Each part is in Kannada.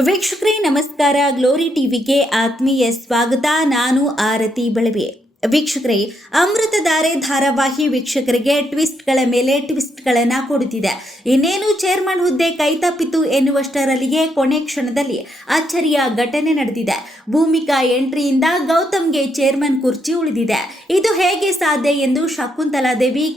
ವೀಕ್ಷಕರೇ ನಮಸ್ಕಾರ. ಗ್ಲೋರಿ ಟಿವಿಗೆ ಆತ್ಮೀಯ ಸ್ವಾಗತ. ನಾನು ಆರತಿ ಬಳವೆ. ವೀಕ್ಷಕರೇ ಅಮೃತಧಾರೆ ಧಾರಾವಾಹಿ ವೀಕ್ಷಕರಿಗೆ ಟ್ವಿಸ್ಟ್ಗಳ ಮೇಲೆ ಟ್ವಿಸ್ಟ್ಗಳನ್ನು ಕೊಡುತ್ತಿದೆ. ಇನ್ನೇನು ಚೇರ್ಮನ್ ಹುದ್ದೆ ಕೈತಪ್ಪಿತು ಎನ್ನುವಷ್ಟರಲ್ಲಿಯೇ ಕೊನೆ ಕ್ಷಣದಲ್ಲಿ ಅಚ್ಚರಿಯ ಘಟನೆ ನಡೆದಿದೆ. ಭೂಮಿಕಾ ಎಂಟ್ರಿಯಿಂದ ಗೌತಮ್ಗೆ ಚೇರ್ಮನ್ ಕುರ್ಚಿ ಉಳಿದಿದೆ. ಇದು ಹೇಗೆ ಸಾಧ್ಯ ಎಂದು ಶಕುಂತಲಾ ದೇವಿ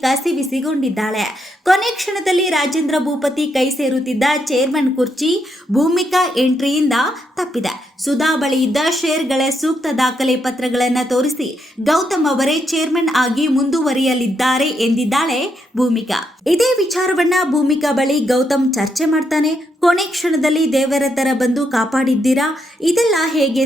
ಕಸಿವಿಸಿಗೊಂಡಿದ್ದಾಳೆ ಕೊನೆ ಕ್ಷಣದಲ್ಲಿ ರಾಜೇಂದ್ರ ಭೂಪತಿ ಕೈ ಸೇರುತ್ತಿದ್ದ ಚೇರ್ಮನ್ ಕುರ್ಚಿ ಭೂಮಿಕಾ ಎಂಟ್ರಿಯಿಂದ ತಪ್ಪಿದೆ. ಸುಧಾ ಬಳಿ ಇದ್ದ ಶೇರ್ಗಳ ಸೂಕ್ತ ದಾಖಲೆ ಪತ್ರಗಳನ್ನು ತೋರಿಸಿ ಗೌತಮ್ ಅವರೇ ಚೇರ್ಮನ್ ಆಗಿ ಮುಂದುವರಿಯಲಿದ್ದಾರೆ ಎಂದಿದ್ದಾಳೆ ಭೂಮಿಕಾ. ಇದೇ ವಿಚಾರವನ್ನ ಭೂಮಿಕಾ ಬಳಿ ಗೌತಮ್ ಚರ್ಚೆ ಮಾಡ್ತಾನೆ. ಕೊನೆ ಕ್ಷಣದಲ್ಲಿ ದೇವರ ತರ ಬಂದು ಕಾಪಾಡಿದ್ದೀರಾ? ಇದೆಲ್ಲ ಹೇಗೆ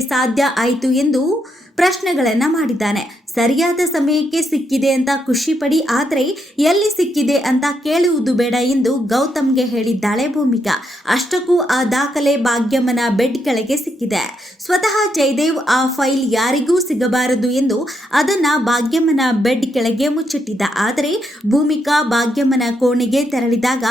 ಸಾಧ್ಯ ಆಯಿತು ಎಂದು ಪ್ರಶ್ನೆಗಳನ್ನ ಮಾಡಿದ್ದಾನೆ. ಸರಿಯಾದ ಸಮಯಕ್ಕೆ ಸಿಕ್ಕಿದೆ ಅಂತ ಖುಷಿ ಪಡಿ ಆದರೆ ಎಲ್ಲಿ ಸಿಕ್ಕಿದೆ ಅಂತ ಕೇಳುವುದು ಬೇಡ ಎಂದು ಗೌತಮ್ಗೆ ಹೇಳಿದ್ದಾಳೆ ಭೂಮಿಕಾ. ಅಷ್ಟಕ್ಕೂ ಆ ದಾಖಲೆ ಭಾಗ್ಯಮ್ಮನ ಬೆಡ್ ಕೆಳಗೆ ಸಿಕ್ಕಿದೆ. ಸ್ವತಃ ಜಯದೇವ್ ಆ ಫೈಲ್ ಯಾರಿಗೂ ಸಿಗಬಾರದು ಎಂದು ಅದನ್ನ ಭಾಗ್ಯಮ್ಮನ ಬೆಡ್ ಕೆಳಗೆ ಮುಚ್ಚಿಟ್ಟಿದ್ದ. ಆದರೆ ಭೂಮಿಕಾ ಭಾಗ್ಯಮ್ಮನ ಕೋಣೆಗೆ ತೆರಳಿದಾಗ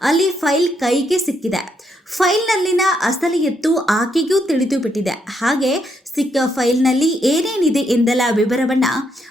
ಅಲ್ಲಿ ಫೈಲ್ ಕೈಗೆ ಸಿಕ್ಕಿದೆ. ಫೈಲ್ನಲ್ಲಿನ ಅಸಲಿಯತ್ತು ಆಕೆಗೂ ತಿಳಿದು ಬಿಟ್ಟಿದೆ. ಹಾಗೆ ಸಿಕ್ಕ ಫೈಲ್ನಲ್ಲಿ ಏನೇನಿದೆ ಎಂದೆಲ್ಲ ವಿವರವನ್ನ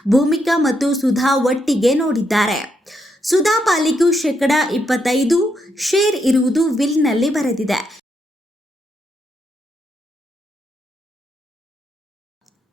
ಭೂಮಿಕಾ ಮತ್ತು ಸುಧಾ ಒಟ್ಟಿಗೆ ನೋಡಿದ್ದಾರೆ. ಸುಧಾ ಪಾಲಿಗೂ ಶೇಕಡ ಇಪ್ಪತ್ತೈದು ಶೇರ್ ಇರುವುದು ವಿಲ್ನಲ್ಲಿ ಬರೆದಿದೆ.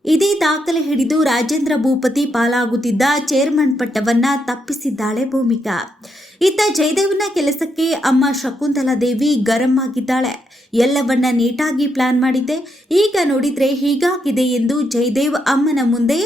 ಇದೇ ದಾಖಲೆ ಹಿಡಿದು ರಾಜೇಂದ್ರ ಭೂಪತಿ ಪಾಲಾಗುತ್ತಿದ್ದ ಚೇರ್ಮನ್ ಪಟ್ಟವನ್ನ ತಪ್ಪಿಸಿದ್ದಾಳೆ ಭೂಮಿಕಾ. ಇತ್ತ ಜಯದೇವನ ಕೆಲಸಕ್ಕೆ ಅಮ್ಮ ಶಕುಂತಲಾ ದೇವಿ ಗರಂ ಆಗಿದ್ದಾಳೆ. ಎಲ್ಲವನ್ನ ನೀಟಾಗಿ ಪ್ಲಾನ್ ಮಾಡಿದ್ದೆ. ಈಗ ನೋಡಿದ್ರೆ ಹೀಗಾಗಿದೆ ಎಂದು ಜಯದೇವ್ ಅಮ್ಮನ ಮುಂದೆ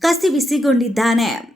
ಕಸಿವಿಸಿಗೊಂಡಿದ್ದಾನೆ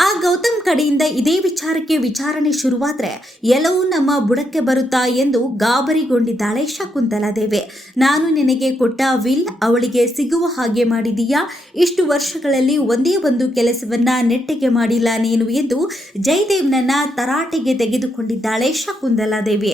ಆ ಗೌತಮ್ ಕಡೆಯಿಂದ ಇದೇ ವಿಚಾರಕ್ಕೆ ವಿಚಾರಣೆ ಶುರುವಾದ್ರೆ ಎಲ್ಲವೂ ನಮ್ಮ ಬುಡಕ್ಕೆ ಬರುತ್ತಾ ಎಂದು ಗಾಬರಿಗೊಂಡಿದ್ದಾಳೆ ಶಕುಂತಲಾ ದೇವಿ ನಾನು ನಿನಗೆ ಕೊಟ್ಟ ವಿಲ್ ಅವಳಿಗೆ ಸಿಗುವ ಹಾಗೆ ಮಾಡಿದೀಯಾ? ಇಷ್ಟು ವರ್ಷಗಳಲ್ಲಿ ಒಂದೇ ಒಂದು ಕೆಲಸವನ್ನ ನೆಟ್ಟಿಗೆ ಮಾಡಿಲ್ಲ ನೀನು ಎಂದು ಜಯದೇವ್ನನ್ನ ತರಾಟೆಗೆ ತೆಗೆದುಕೊಂಡಿದ್ದಾಳೆ ಶಕುಂತಲಾ ದೇವಿ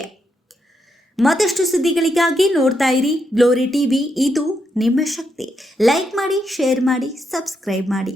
ಮತ್ತಷ್ಟು ಸುದ್ದಿಗಳಿಗಾಗಿ ನೋಡ್ತಾ ಇರಿ ಗ್ಲೋರಿ ಟಿವಿ. ಇದು ನಿಮ್ಮ ಶಕ್ತಿ. ಲೈಕ್ ಮಾಡಿ, ಶೇರ್ ಮಾಡಿ, ಸಬ್ಸ್ಕ್ರೈಬ್ ಮಾಡಿ.